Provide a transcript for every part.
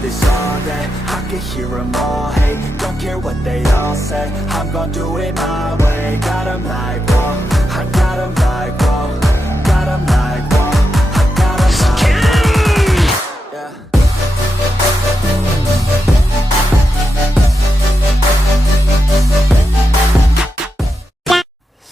this all day I can hear them all hate Don't care what they all say I'm gon' do it my way Got 'em like, whoa I got 'em like, whoa Got 'em like, whoa I got 'em like, yeah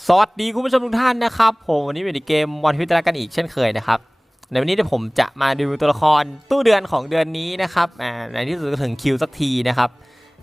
สวัสดีคุณผู้ชมทุกท่านนะครับผมวันนี้อยู่ในเกมวันพิจารกันอีกเช่นเคยนะครับ ในวันนี้เดี๋ยวผมจะมาดูตัวละครตู้เดือนของเดือนนี้นะครับอ่าในที่สุดก็ถึงคิวสักทีนะครับ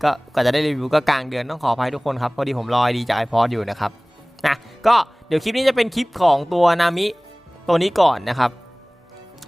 ก็ก็จะได้รีวิวก็กลางเดือนต้องขออภัยทุกคนครับพอดีผมรอยดีจากไอพอดอยู่นะครับนะก็เดี๋ยวคลิปนี้จะเป็นคลิปของตัวนามิตัวนี้ก่อนนะครับ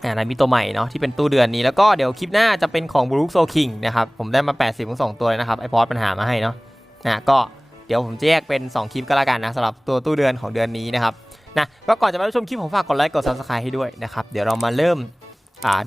อ่านามิตัวใหม่เนาะที่เป็นตู้เดือนนี้แล้วก็เดี๋ยวคลิปหน้าจะเป็นของบรูคโซคิงนะครับผมได้มา 80ทั้งสองตัวเลยนะครับไอพอดปัญหามาให้เนาะนะก็เดี๋ยวผมจะแยกเป็น 2 คลิปก็แล้วกันนะสำหรับตัวตู้เดือนของเดือนนี้นะครับ นะก็ก่อนจะมารับชมคลิปผมฝากกดไลค์กด subscribe ให้ด้วยนะครับเดี๋ยวเรามาเริ่ม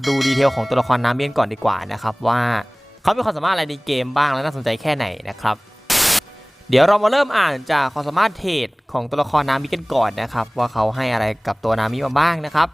ดูดีเทลของตัวละครน้ำเบี้ยนก่อนดีกว่านะครับว่าเขามีความสามารถอะไรในเกมบ้างและน่าสนใจแค่ไหนนะครับเดี๋ยวเรามาเริ่มอ่านจากความสามารถเทรดของตัวละครนามิกันก่อนนะครับว่าเขาให้อะไรกับตัวนามิมาบ้างนะครับ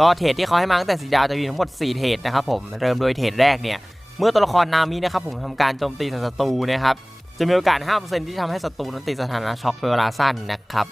ก็เทรดที่เขาให้มาตั้งแต่สีดาวจะมีทั้งหมด 4 เทรดนะครับผมเริ่มโดยเทรดแรกเนี่ยเมื่อตัวละครนามินะครับผมทำการโจมตีศัตรูนะครับจะมีโอกาส 5%ที่ทำให้ศัตรูนั้นติดสถานะช็อกเป็นเวลาสั้นนะครับ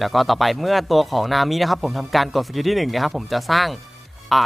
แล้วก็ต่อไปเมื่อตัวของนามินะครับผมทำการกดสกิลที่1นะครับผมจะสร้าง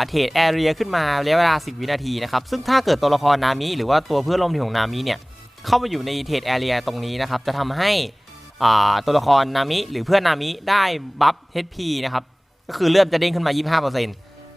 เทรดแอเรียขึ้นมาระยะเวลา 10 วินาทีนะครับซึ่งถ้าเกิดตัวละครนามิหรือว่าตัวเพื่อนร่วมทีมของนามิเนี่ยเข้ามาอยู่ในเทรดแอเรียตรงนี้นะครับจะทำให้ตัวละครนามิหรือเพื่อนนามิได้บัฟ HP นะครับก็คือเลือดจะเด้งขึ้นมา 25%น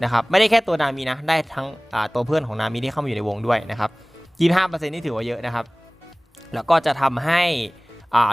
ะครับไม่ได้แค่ตัวนามินะได้ทั้งตัวเพื่อนของนามิที่เข้ามาอยู่ในวงด้วยนะครับ25%นี่ถือว่าเยอะนะครับแล้วก็จะทำให้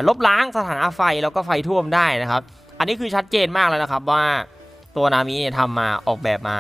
ลบล้างสถานะไฟแล้วก็ไฟท่วมได้นะครับ อันนี้คือชัดเจนมากแล้วนะครับว่าตัวนามิเนี่ยทำมาออกแบบมา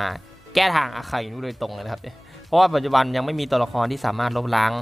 แก้ทางอาคาอินุโดยตรงเลยนะครับ เพราะว่าปัจจุบันยังไม่มีตัวละครที่สามารถลบล้าง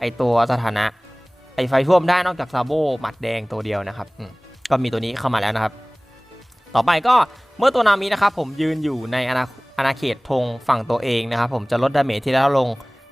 ไอตัวสถานะไอไฟท่วมได้นอกจากซาโบหมัดแดงตัวเดียวนะครับก็มีตัวนี้เข้ามาแล้วนะครับ ต่อไปก็เมื่อตัวนามินะครับผมยืนอยู่ในอาณาอาณาเขตธงฝั่งตัวเองนะครับผมจะลดดาเมจที่ได้ลง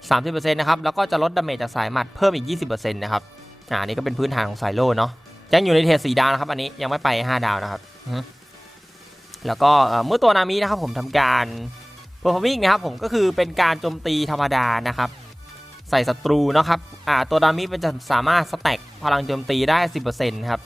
30%นะครับแล้วก็จะลดดาเมจจากสายหมัดเพิ่มอีก 20%นะครับ อ่านี่ก็เป็นพื้นฐานของสายโล่เนาะยังอยู่ในเทรดสีดาวนะครับอันนี้ยังไม่ไป 5 ดาวนะครับอือฮึแล้วก็เอ่อเมื่อตัวนามินะครับผมทำการ performing นะครับผมก็คือเป็นการโจมตีธรรมดานะครับ ใส่ศัตรูนะครับอ่าตัวนามิเป็นจะสามารถสแต็กพลังโจมตีได้ 10%นะครับ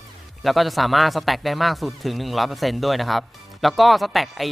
แล้วก็จะสามารถสแต็กได้มากสุดถึง 100%ด้วยนะครับ แล้วก็สแต็กไอ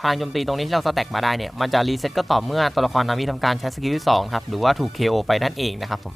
พลังโจมตีตรงนี้ที่เราสแต็กมาได้เนี่ยมันจะรีเซ็ตก็ต่อเมื่อตัวละครนามิทำการใช้สกิลที่2ครับหรือว่าถูก KO ไปนั่นเองนะครับผม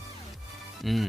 อืม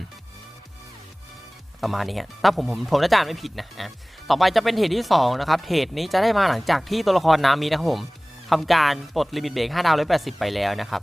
ประมาณนี้ฮะถ้าผมผมผมน่าจะอ่านไม่ผิดนะอะต่อไปจะเป็นเทรดที่2นะครับเทรดนี้จะได้มาหลังจากที่ตัวละครนามินะครับผมทำการปลดลิมิตเบรก5ดาว180ไปแล้วนะครับ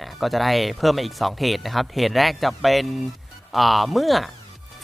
อะก็จะได้เพิ่มมาอีก 2 เทรดนะครับเทรดแรกจะเป็นอ่าเมื่อ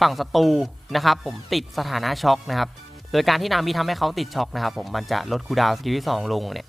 ฝั่งศัตรูนะครับผมติดสถานะช็อกนะครับโดยการที่นามิทำให้เขาติดช็อกนะครับผมมันจะลดคูดาวสกิลที่ 2 ลงเนี่ย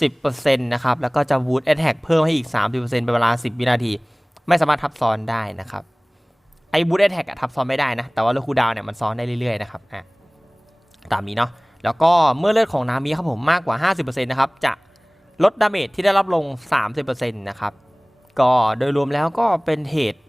10%นะครับแล้วก็จะวูดแอตแทกเพิ่มให้อีก 30%เป็นเวลา 10 วินาที ไม่สามารถทับซ้อนได้นะครับ อ้บูทแอตแท็กทับซ้อนไม่ได้นะ แต่ว่าลดคูดาวเนี่ยมันซ้อนได้เรื่อยๆนะครับอะตามนี้เนาะแล้วก็เมื่อเลือดของนามิครับผมมากกว่า 50%นะครับจะลดดาเมจที่ได้รับลง 30%นะครับก็โดยรวมแล้วก็เป็นเหตุ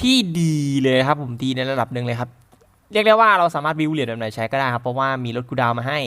ที่ดีเลยครับผมดีในระดับหนึ่งเลยครับ เรียกได้ว่าเราสามารถบิวเหรียญแบบไหนใช้ก็ได้ครับ เพราะว่ามีลดคูดาวมาให้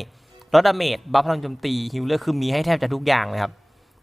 ลดดาเมจบัฟพลังโจมตีฮิลเลอร์คือมีให้แทบจะทุกอย่างเลยครับ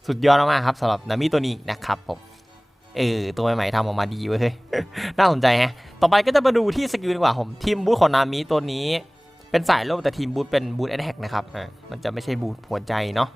สุดยอดมากครับสำหรับนามิตัวนี้นะครับผม เออตัวใหม่ๆทำออกมาดีเว้ยเฮ้ยน่าสนใจฮะต่อไปก็จะมาดูที่สกิลดีกว่าผมทีมบูทของนามิตัวนี้เป็นสายโลบแต่ทีมบูทเป็นบูทแอ t แทกนะครับอ่ามันจะไม่ใช่บูทหัวใจเนาะ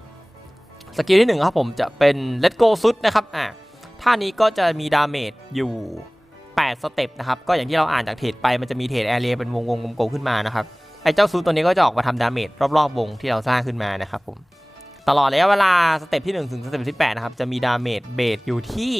สกิลที่หนึ่งครับผมจะเป็น Let Go ซุดนะครับอ่าท่านี้ก็จะมีดาเมจอยู่8สเต็ปนะครับก็อย่างที่เราอ่านจากเทรดไปมันจะมีเทรดแอเรียเป็นวงวงกลมๆขึ้นมานะครับไอ้เจ้าซูตัวนี้ก็จะออกมาทำดาเมจรอบๆวงที่เราสร้างขึ้นมานะครับผมตลอดระยะเวลาสเต็ปที่ 1 ถึงสเต็ปที่8นะครับจะมีดาเมจเบสอยู่ที่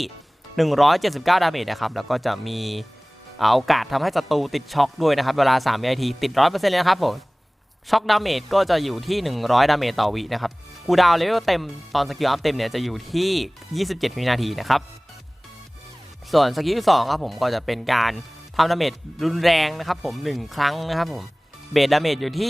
179 ดาเมจนะครับแล้วก็จะมีโอกาสทำให้ศัตรูติดช็อคด้วยนะครับ เวลา3วินาทีติด 100%เลยนะครับผมช็อคดาเมจก็จะอยู่ที่ 100 ดาเมจต่อวินะครับคูดาวน์เลเวลเต็มตอนสกิลอัพเต็มเนี่ยจะอยู่ที่ 27 วินาทีนะครับ ส่วนสกิลที่2ครับผมก็จะเป็นการทำดาเมจรุนแรงนะครับผม 1 ครั้งนะครับผมเบสดาเมจอยู่ที่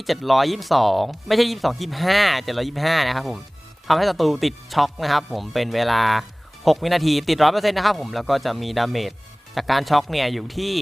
722 ไม่ใช่ 22 25 725 นะครับผมทำให้ศัตรูติดช็อคนะครับผมเป็นเวลา 6 วินาทีติด 100%นะครับผมแล้วก็จะมีดาเมจจากการช็อคเนี่ยอยู่ที่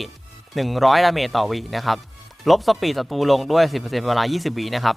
100 ดาเมจต่อวินะครับ ลบสปีดศัตรูลงด้วย 10%เวลา 20 วินะครับ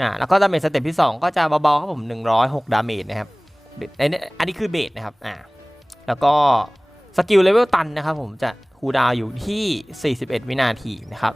อ่าแล้วก็ดาเมจสเต็ปที่ 2 ก็จะเบาๆครับผม 106 ดาเมจนะครับเบสอันนี้อันนี้คือเบสนะครับอ่าแล้วก็สกิลเลเวลตันนะครับผมจะคูดาวอยู่ที่ 41 วินาทีนะครับ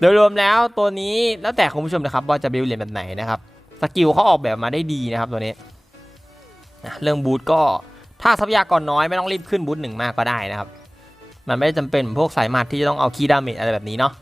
โดยรวมแล้วตัวนี้แล้วแต่คุณผู้ชมนะครับว่าจะบิลเหรียญแบบไหนนะครับสกิลเขาออกแบบมาได้ดีนะครับตัวนี้เรื่องบูทก็ ถ้าทรัพยากรน้อยไม่ต้องรีบขึ้นบูทหนึ่งมากก็ได้นะครับ มันไม่ได้จำเป็นพวกสายมัดที่จะต้องเอาคีย์ดาเมจอะไรแบบนี้เนาะ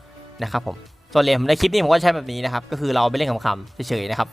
นะครับผมส่วนเหรียญผมในคลิปนี้ผมก็ใช้แบบนี้นะครับ ก็คือเราไปเล่นขำๆเฉยๆนะครับ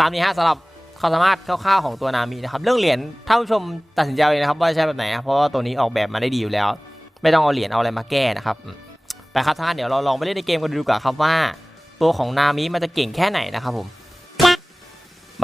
ตามนี้ฮะสำหรับความสามารถคร่าวๆของตัวนามินะครับเรื่องเหรียญท่านผู้ชมตัดสินใจเอาเองนะครับว่าใช้แบบไหนนะเพราะว่าตัวนี้ออกแบบมาได้ดีอยู่แล้ว ไม่ต้องเอาเหรียญเอาอะไรมาแก้นะครับอืมไปครับท่านเดี๋ยวเราลองไปเล่นในเกมกันดูกว่าครับว่า ตัวของนามิมันจะเก่งแค่ไหนนะครับผม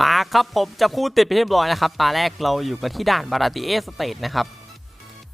มาครับผมจะพูดติดไปเรียบร้อยนะครับตาแรกเราอยู่กันที่ด่านบาราติเอสเตทนะครับ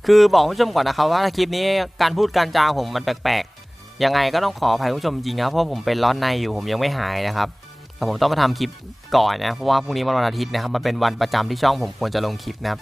คือบอกผู้ชมก่อนนะครับว่าคลิปนี้การพูดการจาผมมันแปลกๆยังไงก็ต้องขออภัยผู้ชมจริงครับเพราะผมเป็นร้อนในอยู่ผมยังไม่หายนะครับแต่ผมต้องมาทำคลิปก่อนนะเพราะว่าพรุ่งนี้มันวันอาทิตย์นะครับมันเป็นวันประจำที่ช่องผมควรจะลงคลิปนะครับ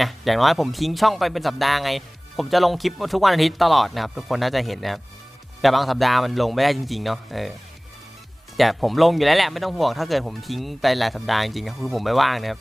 นะอย่างน้อยผมทิ้งช่องไปเป็นสัปดาห์ไง ผมจะลงคลิปทุกวันอาทิตย์ตลอดนะครับทุกคนน่าจะเห็นนะครับแต่บางสัปดาห์มันลงไม่ได้จริงๆเนาะเออ แต่ผมลงอยู่แล้วแหละไม่ต้องห่วงถ้าเกิดผมทิ้งไปหลายสัปดาห์จริงๆคือผมไม่ว่างนะครับ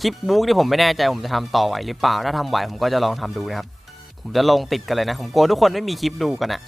คลิปบุ๊กที่ผมไม่แน่ใจผมจะทำต่อไหวหรือเปล่า ถ้าทำไหวผมก็จะลองทำดูนะครับ ผมจะลงติดกันเลยนะ ผมกลัวทุกคนไม่มีคลิปดูกันอะ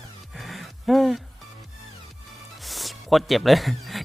โคตรเจ็บเลย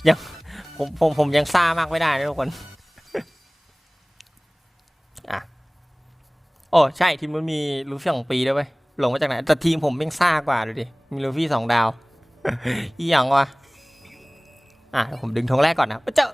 ยังผมผมผมยังซ่ามากไม่ได้นะทุกคนอะโอ้ใช่ทีมมันมีลูฟี่สองปีด้วยเว้ยลงมาจากไหนแต่ทีมผมยังซ่ากว่าดูดิมีลูฟี่สองดาว อีหยังวะ อะผมดึงธงแรกก่อนนะเจ้า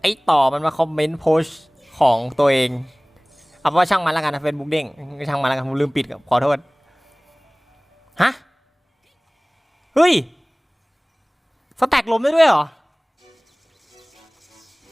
ไอ้ต่อมันมาคอมเมนต์โพสของตัวเองเอาเป็นว่าช่างมันล้วกันนะเฟซบุ๊กเด้งช่างมันล้วกันผมลืมปิดกับขอโทษฮะเฮ้ยสแต็กลมได้ด้วยเหรอ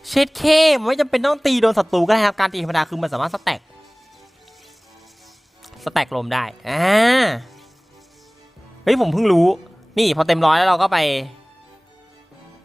เช็ดเคมันไม่จำเป็นต้องตีโดนศัตรูก็ได้ครับการตีธรรมดาคือมันสามารถสแต็กสแต็กลมได้อ่าเฮ้ยผมเพิ่งรู้ นี่พอเต็มร้อยแล้วเราก็ไป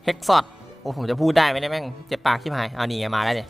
เฮกซอดโอ้ผมจะพูดได้ไหมเนี่ยแม่งเจ็บปากชิบหายเอานี่ไงมาแล้วเนี่ย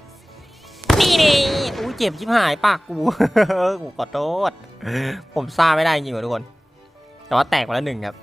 นี่นี่อู้เจ็บชิบหายปากกูกูขอโทษผมซ่าไม่ได้จริงๆว่ะทุกคน แต่ว่าแตกมาแล้วหนึ่งครับ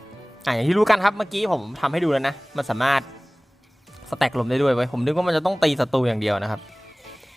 อะอย่างที่รู้กันครับเมื่อกี้ผมทำให้ดูแล้วนะมันสามารถสแต็กลมได้ด้วยไว้ยผมนึกว่ามันจะต้องตีศัตรูอย่างเดียวนะครับ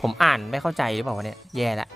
ผมอ่านไม่เข้าใจหรือเปล่าวะเนี่ยแย่ละ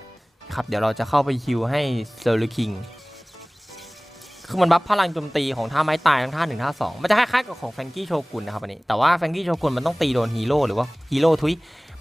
ครับเดี๋ยวเราจะเข้าไปฮิวให้เซอร์ลูคิง คือมันบัฟพลังโจมตีของท่าไม้ตายทั้งท่าหนึ่งท่าสองมันจะคล้ายๆกับของแฟงกี้โชกุนนะครับอันนี้แต่ว่าแฟงกี้โชกุนมันต้องตีโดนฮีโร่หรือว่าฮีโร่ทุย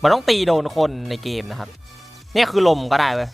มันต้องตีโดนคนในเกมนะครับเนี่ยคือลมก็ได้เว้ย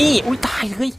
นี่อุ้ยตายเลย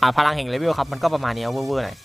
อ่าพลังแห่งเลเวลครับมันก็ประมาณนี้เวอร์ๆหน่อย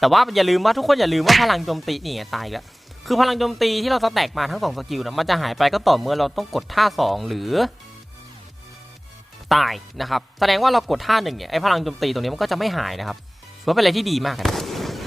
แต่ว่าอย่าลืมว่าทุกคนอย่าลืมว่าพลังโจมตีนี่ตายแล้วคือพลังโจมตีที่เราสแต็กมาทั้งสองสกิลนะมันจะหายไปก็ต่อเมื่อเราต้องกดท่าสองหรือ ตายนะครับแสดงว่าเรากดท่าหนึ่งเนี่ยไอ้พลังโจมตีตรงนี้มันก็จะไม่หายนะครับถือว่าเป็นอะไรที่ดีมากนะ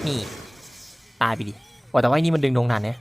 นี่ตายไปดิว่าแต่ว่าไอ้นี่มันดึงดงทันเนี่ย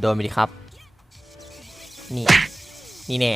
โดนไปดิครับ นี่นี่เน่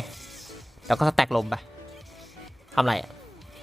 แล้วก็สแต็กลมไปทำไร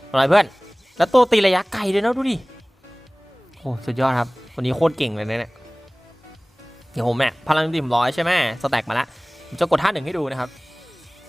อะไรเพื่อน แล้วตัวตีระยะไกลด้วยนะดูดิโอ้สุดยอดครับวันนี้โคตรเก่งเลยนะเนี่ยเดี๋ยวผมเนี่ยพลังโจมตีผมร้อยใช่ไหมสแต็กมาแล้วผมจะกดท่าหนึ่งให้ดูนะครับ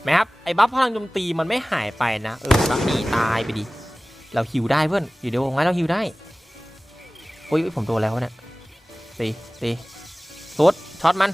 ไหมครับไอ้บัฟพลังโจมตีมันไม่หายไปนะเออบัฟนี่ตายไปดิเราฮิวได้เพื่อนอยู่เดี๋ยววงไว้เราฮิวได้โอ้ยผมโดนแล้วเนี่ยตีตีสุดช็อตมัน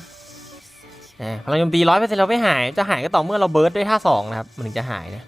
พลังโจมตีร้อยเปอร์เซ็นต์เราไม่หาย จะหายก็ต่อเมื่อเราเบิร์ดด้วยท่าสองนะครับ มันถึงจะหายนะ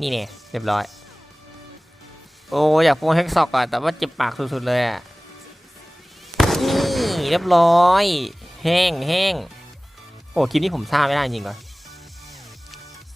นี่เนี่ยเรียบร้อย โอ้อยากโปรเฮกซอกก่อนแต่ว่าเจ็บปากสุดๆเลยอะ นี่เรียบร้อย แห้งแห้งโอ้คลิปนี้ผมซ่าไม่ได้จริงก่อน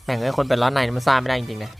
แม่งเอ้คนเป็นร้อในมันซ่างไม่ได้จริงๆนะ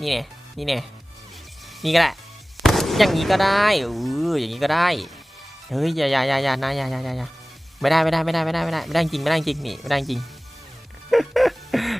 นี่เนี่ยนี่เนี่ยนี่ก็ได้ อย่างนี้ก็ได้เอออย่างนี้ก็ได้ เฮ้ยอย่าอย่าอย่าอย่านะอย่าอย่าอย่ายาไม่ได้ไม่ได้ไม่ได้ไม่ได้ไม่ได้ไม่ได้จริงไม่ได้จริงนี่ไม่ได้จริง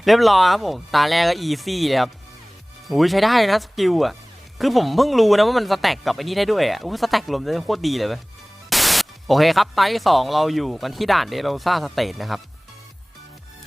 เรียบร้อยครับผมตาแรกก็อีซี่เลยครับอุ้ยใช้ได้นะสกิลอะคือผมเพิ่งรู้นะว่ามันสแต็กกับไอ้นี่ได้ด้วยอะอู้สแต็กรวมได้โคตรดีเลยเว้ยโอเคครับตาที่สองเราอยู่กันที่ด่านเดโรซ่าสเตทนะครับ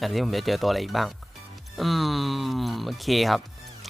นนี้ผมจะเจอตัวอะไรอีกบ้าง อืมโอเคครับ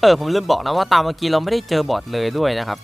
เออผมลืมบอกนะว่าตามเมื่อกี้เราไม่ได้เจอบอทเลยด้วยนะครับ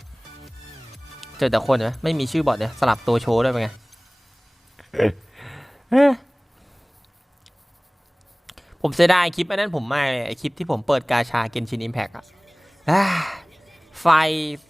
เจอแต่คนใช่ไหมไม่มีชื่อบอทเนี่ยสลับตัวโชว์ด้วยเป็นไงเอ้ยผมเสียดายคลิปอันนั้นผมมากเลยไอคลิปที่ผมเปิดกาชาเกนชินอิมแพกอะไฟ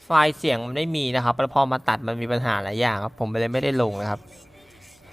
ไฟเสียงมันไม่มีนะครับแล้วพอมาตัดมันมีปัญหาหลายอย่างครับ ผมเลยไม่ได้ลงนะครับ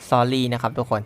ซอรี่นะครับทุกคน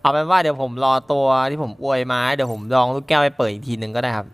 เอาเป็นว่าเดี๋ยวผมรอตัวที่ผมอวยมาเดี๋ยวผมลองลูกแก้วไปเปิดอีกทีหนึ่งก็ได้ครับ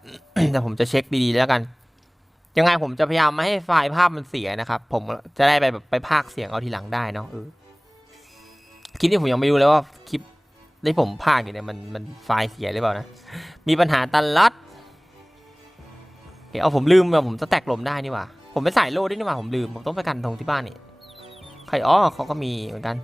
แต่ผมจะเช็คดีๆแล้วกัน ยังไงผมจะพยายามไม่ให้ไฟล์ภาพมันเสียนะครับ ผมจะได้ไปแบบไปพากเสียงเอาทีหลังได้เนาะเออคลิปนี้ผมยังไม่รู้เลยว่าคลิปที่ผมพากอยู่เนี่ยมันมันไฟล์เสียหรือเปล่านะ มีปัญหาตลอดเดี๋ยวเอาผมลืมอะผมจะแตกลมได้นี่หว่าผมไปใส่โล่ด้วยนี่หว่าผมลืมผมต้องไปกันธงที่บ้านนี่ใครอ๋อเขาก็มีเหมือนกัน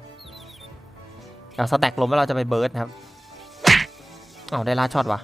เราสแต็กลมแล้วเราจะไปเบิร์ดนะครับเอาได้ลาช็อตวะ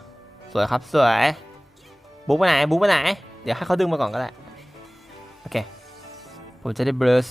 สวยครับสวยบุ๊กไปไหนบุ๊กไปไหน เดี๋ยวให้เขาดึงมาก่อนก็ได้ โอเค ผมจะได้เบิร์ส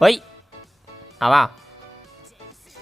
เฮ้ย เอาเปล่า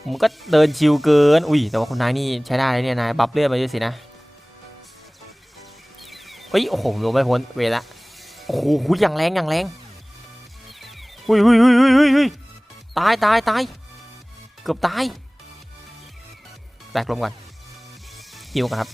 ผมก็เดินชิวเกิน อุ้ย แต่ว่าคนนายนี่ใช้ได้เลยเนี่ยนายบัฟเลือดมาเยอะสินะ เฮ้ย โอ้โหผมลงไม่พ้น เวละ โอ้โหอย่างแรงอย่างแรง อุ้ยอุ้ยอุ้ยอุ้ยอุ้ยอุ้ย ตายตายตายเกือบตายแตกลมก่อนฮิวกันครับ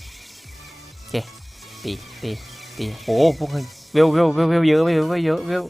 โอเคตีตีตีโอ้พวกเวลเวลเวลเวลเยอะเวลเวลเยอะเวล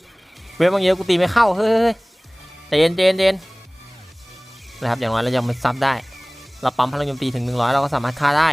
เวลบางเยอะกูตีไม่เข้าเฮ้ยเฮ้ยใจเย็นใจเย็นใจเย็นนะครับอย่างน้อยเรายังไม่ซับได้ เราปั๊มพลังโจมตีถึง 100 เราก็สามารถฆ่าได้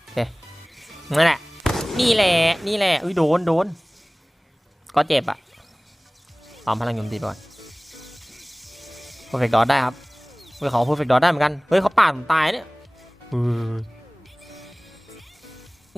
โอเคนั่นแหละนี่แหละนี่แหละอุ้ยโดนโดนก็เจ็บอะ ปั๊มพลังโจมตีไปก่อนเพอร์เฟกต์ดอทได้ครับเฮ้ยเขาเพอร์เฟกต์ดอทได้เหมือนกัน เฮ้ยเขาปาดผมตายเนี่ย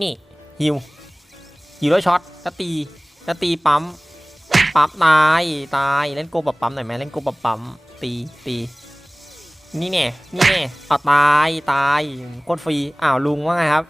นี่ฮิวฮิวแล้วช็อตแล้วตีแล้วตีปั๊มปั๊มตายตายเล่นโกแบบปั๊มหน่อยไหมเล่นโกแบบปั๊มตีตีนี่แน่นี่แน่เอาตายตายโคตรฟรีอ้าวลุงว่าไงครับ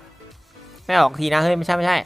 ไม่ออกทีนะเฮ้ยไม่ใช่ไม่ใช่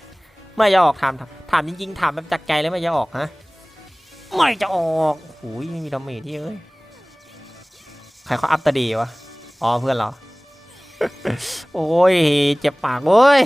เมื่อจะออกถามถามจริงๆถามแบบจากใจเลยเมื่อจะออกฮะ ไม่จะออกโอยไม่มีดาเมจที่เอ้ย ใครเขาอัพตะดีวะ อ๋อเพื่อนเราโอ้ย เจ็บปากเว้ย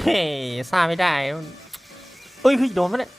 ซ่าไม่ได้เอ้ยคือโดนมันเนี่ย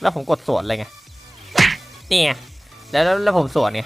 แล้วผมกดสวนเลยไงนี่ไงแล้วแล้วผมสวนไง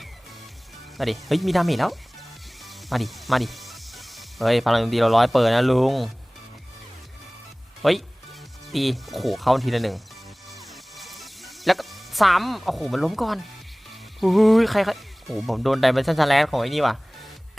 มาดิ เฮ้ย มีดาเมจแล้ว มาดิ มาดิ เฮ้ย พลังโจมตีเราร้อยเปิดนะลุง เฮ้ย ตีโอ้โหเข้าทีละหนึ่ง ซ้ำโอ้โหมันล้มก่อนอุ้ยใครใครโอ้โหผมโดนไดเมนชันชาแลของไอ้นี่ว่ะ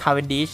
คาเวนดิช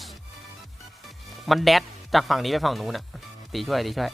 มันแดดจากฝั่งนี้ไปฝั่งนู้นอะตีช่วยตีช่วย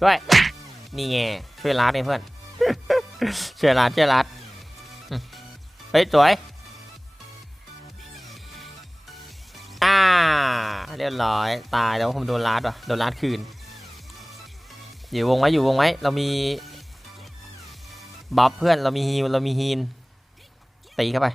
ช่วย นี่ไงช่วยรัดเนี่ยเพื่อนช่วยรัดช่วยรัดเฮ้ยสวยอ่าเรียบร้อยตายแล้วผมโดนรัดว่ะโดนรัดคืนอยู่วงไว้อยู่วงไว้เรามี บัฟเพื่อนเรามีฮีลเรามีฮีนตีเข้าไป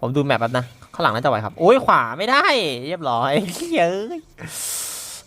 ผมดูแมปแป๊บนะ ข้างหลังน่าจะไหวครับ โอ้ยขวาไม่ได้ เรียบร้อยเฮ้ย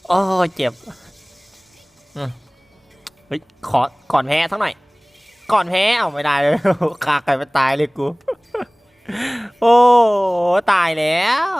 โอ้เจ็บอืมเฮ้ยขอก่อนแพ้สักหน่อย ก่อนแพ้เอาไม่ได้เลยคาไก่ไปตายเลยกู โอ้ตายแล้ว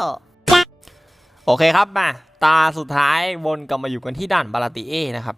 โอเคครับมา ตาสุดท้ายวนกลับมาอยู่กันที่ด่านบาลาติเอนะครับ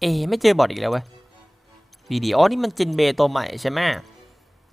เอไม่เจอบอทอีกแล้วเว้ย ดีดีอ๋อนี่มันจินเบย์ตัวใหม่ใช่ไหม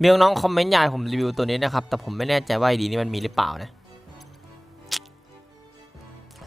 มีน้องคอมเมนต์ยายผมรีวิวตัวนี้นะครับ แต่ผมไม่แน่ใจว่าไอดีนี้มันมีหรือเปล่านะ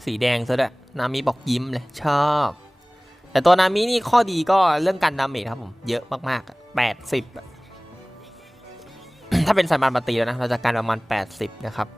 สีแดงซะด้วยนามิบอกยิ้มเลย ชอบ แต่ตัวนามินี่ข้อดีก็เรื่องการดาเมจครับผม เยอะมากๆแปดสิบถ้าเป็นสายมันปฏิแล้วนะ เราจะการประมาณ 80 นะครับ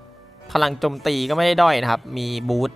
พลังโจมตีก็ไม่ได้ด้อยนะครับ มีบูท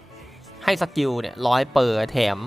ให้สกิลเนี่ยร้อยเปอร์แถม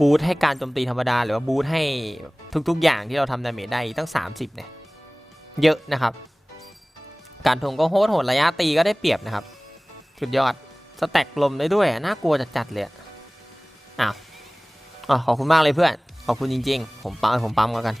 บูทให้การโจมตีธรรมดา หรือว่าบูทให้ทุกๆ อย่างที่เราทำดาเมจได้ตั้ง 30เนี่ยเยอะนะครับ การทงก็โหดโหดระยะตีก็ได้เปรียบนะครับสุดยอดสแต็กลมได้ด้วยน่ากลัวจัดๆเลยอะอ้าวอ๋อขอบคุณมากเลยเพื่อน ขอบคุณจริง ๆ ผมปั๊มผมปั๊มแล้วกัน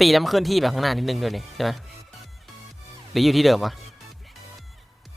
ตีแล้วมันเคลื่อนที่ไปข้างหน้านิดนึงด้วยนี่ใช่ไหมหรืออยู่ที่เดิมวะ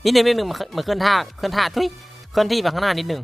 นิดนึงนิดนึงมันมันเคลื่อนท่าเคลื่อนท่าทุยเคลื่อนที่ไปข้างหน้านิดนึง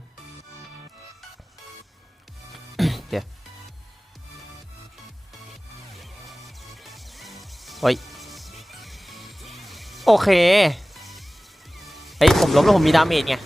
โอเค เฮ้ย ผมล้มแล้วผมมีดาเมจไง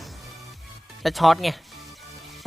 แล้วช็อตไง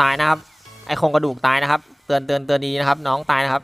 ตายนะครับ ไอโครงกระดูกตายนะครับ เตือนเตือนเตือนดีนะครับ น้องตายนะครับ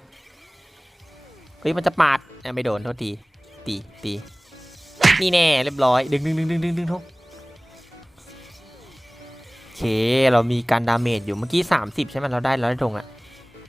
เฮ้ย มันจะปาดไม่โดนโทษที ตี ตี นี่แน่ เรียบร้อย ดึงดึงดึงดึงดึงดึงทุกโอเค เรามีการดาเมจอยู่ เมื่อกี้ 30 ใช่ไหมเราได้เราได้ตรงอะ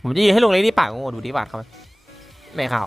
ผมจะยิงให้ลุงเล็กที่ปากโง่ดูที่ปากเขาไหมไม่ข้า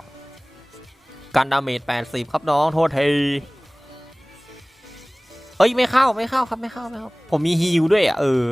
การดาเมจแปดสิบครับน้อง โทษที เอ้ยไม่เข้าไม่เข้าครับไม่เข้าไม่เข้าผมมีฮิลด้วยอะเออ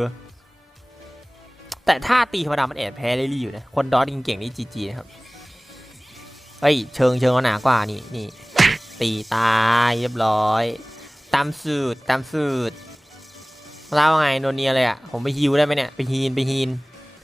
แต่ถ้าตีธรรมดามันแอบแพ้เรลลี่อยู่นะคนดอทเก่งๆนี่จีจีนะครับเฮ้ยเชิงเชิงเอาหนากว่านี่นี่ตีตายเรียบร้อย ตามสูตรตามสูตรเล่าไงโนเนียเลยอะผมไปฮิวได้ไหมเนี่ยไปฮีนไปฮีน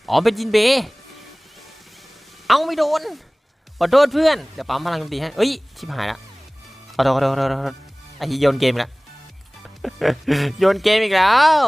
อ๋อเป็นจินเบเอาไม่โดนขอโทษเพื่อนเดี๋ยวปั๊มพลังโจมตีให้เอ้ยชิบหายละขอโทษขอโทษขอโทษขอโทษไอ้ที่โยนเกมล้ว โยนเกมอีกแล้ว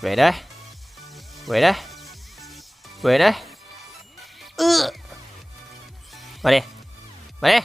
เวทเลยเวทเลยเวทเลยเออมาดิมาดิ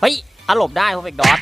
เฮ้ยอาหลบได้พวกเอกดอท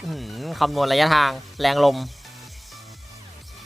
คำนวณระยะทางแรงลม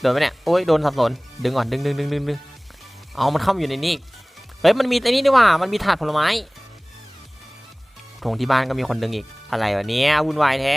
โดนไหมเนี่ย โอ้ย โดนสับสน ดึงก่อน ดึงดึงดึงดึงดึงเอามันเข้าอยู่ในนี้ เฮ้ย มันมีไอ้นี่ด้วยว่า มันมีถาดผลไม้ ตรงที่บ้านก็มีคนดึงอีกอะไรวะเนี้ยวุ่นวายแท้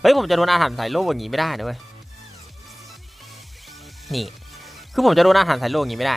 เฮ้ยผมจะโดนอาถรรพ์สายโลกอย่างนี้ไม่ได้นะเว้ย นี่ คือผมจะโดนอาถรรพ์สายโลกอย่างนี้ไม่ได้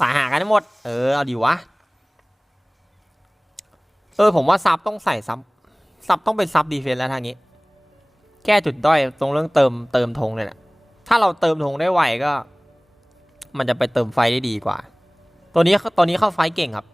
สาหากันทั้งหมด เออเอาดีวะ เออผมว่าซับต้องใส่ซับซับต้องเป็นซับดีเฟนแล้วทางนี้ แก้จุดด้อยตรงเรื่องเติมเติมธงเนี่ยแหละ ถ้าเราเติมธงได้ไวก็ มันจะไปเติมไฟได้ดีกว่า ตัวนี้ตัวนี้เข้าไฟเก่งครับ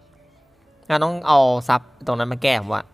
งั้นต้องเอาซับตรงนั้นมาแก้ผมว่า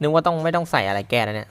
นึกว่าต้องไม่ต้องใส่อะไรแก้แล้วเนี่ย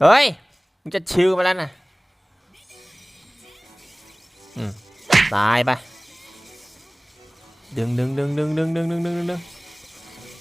เฮ้ย มึงจะชิวมาแล้วนะอืมตายไปดึงดึงดึงดึงดึงดึงดึงดึงดึง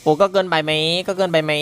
โอ้ก็เกินไปไหมก็เกินไปไหม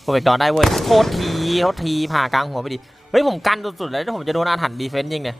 โปรเฟกดอได้เว้ย โทษที โทษที ผ่ากลางหัวไปดิ เฮ้ย ผมกันสุดๆเลยถ้าผมจะโดนอาถรรพ์ดีเฟนต์จริงเนี่ย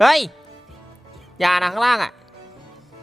เฮ้ยอยานะข้างล่างอะ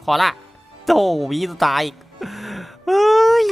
ขอละ โถวีสุดท้ายอีกเฮ้ย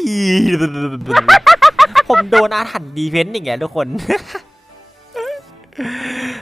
ผมโดนอาถรรพ์ดีเฟนต์อย่างเงี้ยทุกคน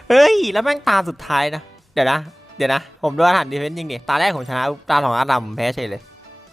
เฮ้ย แล้วแม่งตาสุดท้ายนะ เดี๋ยวนะ เดี๋ยวนะ ผมโดนอาถรรพ์ดีเฟนต์จริงดิตาแรกผมชนะ ตาสองอาดำผมแพ้เฉยเลย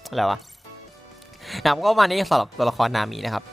อะไรวะนะก็วันนี้สำหรับตัวละครนามีนะครับ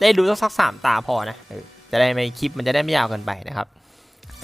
ได้ดูสักสามตาพอนะจะได้ไม่คลิปมันจะได้ไม่ยาวเกินไปนะครับ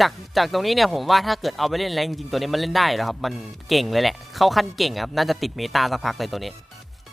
จากจากตรงนี้เนี่ยผมว่าถ้าเกิดเอาไปเล่นแรงจริงๆตัวนี้มันเล่นได้แล้วครับมันเก่งเลยแหละ เข้าขั้นเก่งครับน่าจะติดเมตาสักพักเลยตัวนี้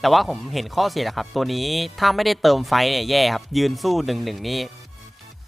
แต่ว่าผมเห็นข้อเสียนะครับ ตัวนี้ถ้าไม่ได้เติมไฟเนี่ยแย่ครับ ยืนสู้หนึ่งหนึ่งนี่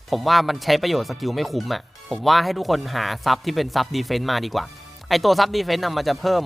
ผมว่ามันใช้ประโยชน์สกิลไม่คุ้มอะผมว่าให้ทุกคนหาซับที่เป็นซับดีเฟนต์มาดีกว่า ไอตัวซับดีเฟนต์น่ะมันจะเพิ่ม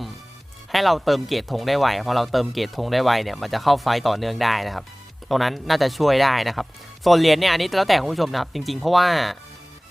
ให้เราเติมเกรดธงได้ไวพอเราเติมเกรดธงได้ไวเนี่ยมันจะเข้าไฟต่อเนื่องได้นะครับ ตรงนั้นน่าจะช่วยได้นะครับโซนเรียญเนี่ยอันนี้แล้วแต่คุณผู้ชมนะครับจริง ๆ เพราะว่า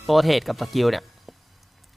ตัวเทรดกับสกิลเนี่ย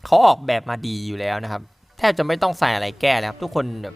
เขาออกแบบมาดีอยู่แล้วนะครับ แทบจะไม่ต้องใส่อะไรแก้แล้วครับ ทุกคนแบบ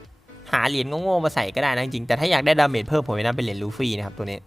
หาเหรียญโง่ๆมาใส่ก็ได้นะจริงๆแต่ถ้าอยากได้ดาเมจเพิ่มผมแนะนำเป็นเหรียญลูฟี่นะครับตัวนี้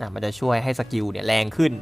อะมันจะช่วยให้สกิลเนี่ยแรงขึ้น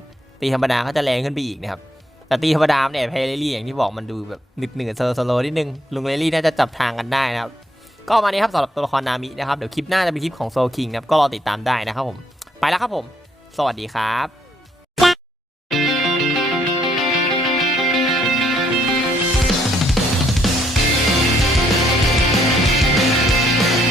ตีธรรมดาเขาจะแรงขึ้นไปอีกนะครับแต่ตีธรรมดาเนี่ยเพลลี่อย่างที่บอกมันดูแบบหนึบหนืดโซโลนิดนึงลุงเลลี่น่าจะจับทางกันได้นะครับก็มานี้ครับสำหรับตัวละครนามินะครับเดี๋ยวคลิปหน้าจะเป็นคลิปของโซคิงนะครับก็รอติดตามได้นะครับผมไปแล้วครับผม สวัสดีครับ